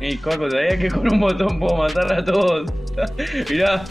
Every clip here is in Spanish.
Y Coco, ¿sabías que con un botón puedo matar a todos? Mirá.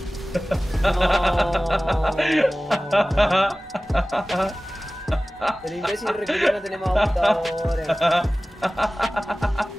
El imbécil reculió no tenemos ahora.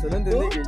Solo entendí que